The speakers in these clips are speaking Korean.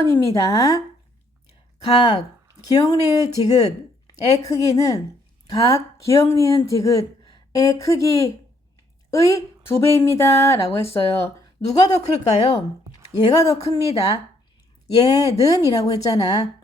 10번입니다. 각 기억리을 디귿의 크기는 각 기억리은 디귿의 크기의 두 배입니다. 라고 했어요. 누가 더 클까요? 얘가 더 큽니다. 얘는 이라고 했잖아.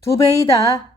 두 배이다.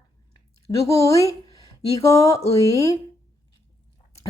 누구의? 이거의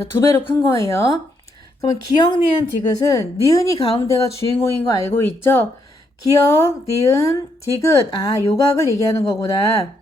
두 배로 큰 거예요. 그러면 기억, 니은, 디귿은 니은이 가운데가 주인공인 거 알고 있죠? 기억, 니은, 디귿. 아, 요각을 얘기하는 거구나.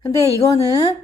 근데 이거는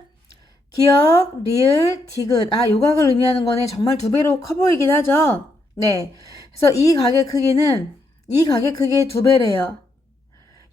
기억, 리을, 디귿. 아, 요각을 의미하는 거네. 정말 두 배로 커 보이긴 하죠? 네. 그래서 이 각의 크기는 이 각의 크기의 두 배래요.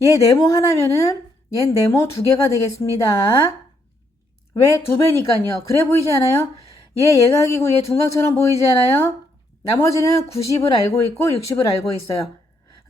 얘 네모 하나면은 얜 네모 두 개가 되겠습니다. 왜? 두 배니까요. 그래 보이지 않아요? 얘 예각이고 얘 둔각처럼 보이지 않아요? 나머지는 90을 알고 있고 60을 알고 있어요.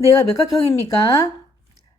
근데 얘가 몇 각형입니까?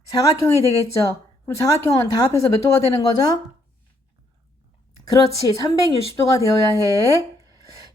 사각형이 되겠죠. 그럼 사각형은 다 합해서 몇 도가 되는 거죠? 그렇지. 360도가 되어야 해.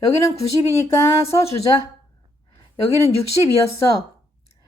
여기는 90이니까 써주자. 여기는 60이었어.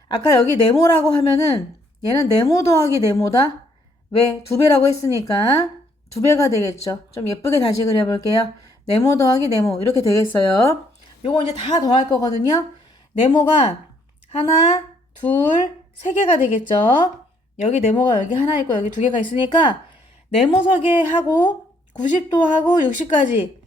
아까 여기 네모라고 하면은 얘는 네모 더하기 네모다. 왜? 두 배라고 했으니까 두 배가 되겠죠. 좀 예쁘게 다시 그려볼게요. 네모 더하기 네모 이렇게 되겠어요. 요거 이제 다 더할 거거든요. 네모가 하나, 둘, 세 개가 되겠죠. 여기 네모가 여기 하나 있고 여기 두 개가 있으니까 네모 서개 하고 90도 하고 60까지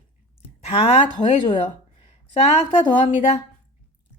다 더해줘요. 싹 다 더합니다.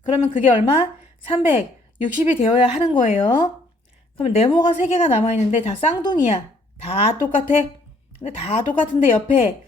그러면 그게 얼마? 360이 되어야 하는 거예요. 그럼 네모가 세 개가 남아있는데 다 쌍둥이야. 다 똑같아. 근데 다 똑같은데 옆에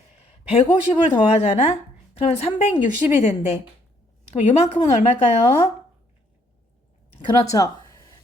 150을 더하잖아? 그러면 360이 된대. 그럼 요만큼은 얼마일까요? 그렇죠.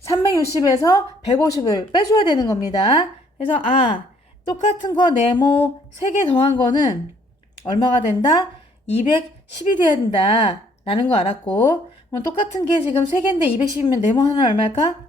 360에서 150을 빼줘야 되는 겁니다. 그래서 아 똑같은 거 네모 3개 더한 거는 얼마가 된다? 210이 돼야 된다. 라는 거 알았고 똑같은 게 지금 3개인데 210이면 네모 하나 얼마일까?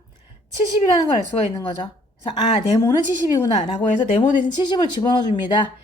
70이라는 걸 알 수가 있는 거죠. 그래서 아 네모는 70이구나 라고 해서 네모 대신 70을 집어넣어 줍니다.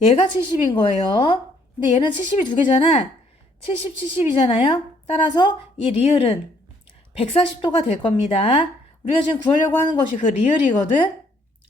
얘가 70인 거예요. 근데 얘는 70이 두 개잖아. 70, 70이잖아요. 따라서 이 리을은 140도가 될 겁니다. 우리가 지금 구하려고 하는 것이 그 리을이거든.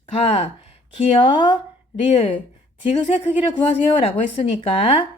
가, 기어, 리을, 디귿의 크기를 구하세요 라고 했으니까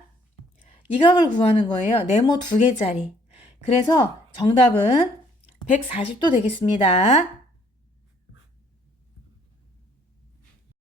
이 각을 구하는 거예요. 네모 두 개짜리. 그래서 정답은 140도 되겠습니다.